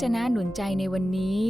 จนะหนุนใจในวันนี้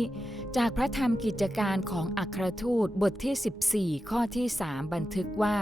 จากพระธรรมกิจการของอัครทูตบทที่ 14 ข้อที่ 3 บันทึกว่า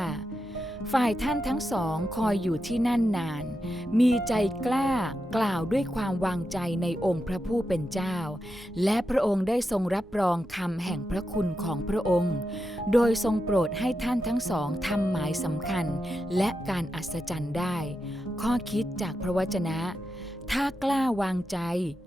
ฝ่ายท่านทั้งสองคอยอยู่ที่นั่นนาน มีใจกล้ากล่าวด้วยความวางใจในองค์พระผู้เป็นเจ้า และพระองค์ได้ทรงรับรองคำแห่งพระคุณของพระองค์ โดยทรงโปรดให้ท่านทั้งสองทำหมายสำคัญ และการอัศจรรย์ได้ ข้อคิดจากพระวจนะ ถ้ากล้าวางใจ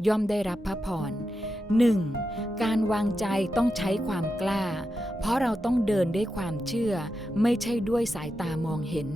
ย่อมได้รับพระพร 1. การวางใจต้องใช้ความกล้า เพราะเราต้องเดินด้วยความเชื่อ ไม่ใช่ด้วยสายตามองเห็น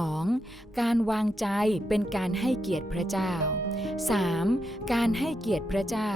2. การวางใจเป็นการให้เกียรติพระเจ้า 3. การให้เกียรติพระเจ้า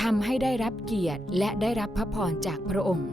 ทำให้ได้รับเกียรติและได้รับพระพรจากพระองค์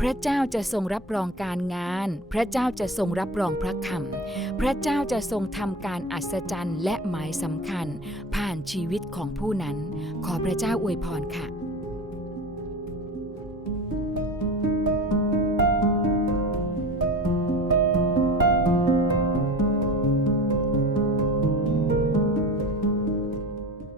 พระเจ้าจะทรงรับรองการงาน พระเจ้าจะทรงรับรองพระคำพระเจ้าจะทรงทำการอัศจรรย์และหมายสำคัญ ผ่านชีวิตของผู้นั้น ขอพระเจ้าอวยพรค่ะ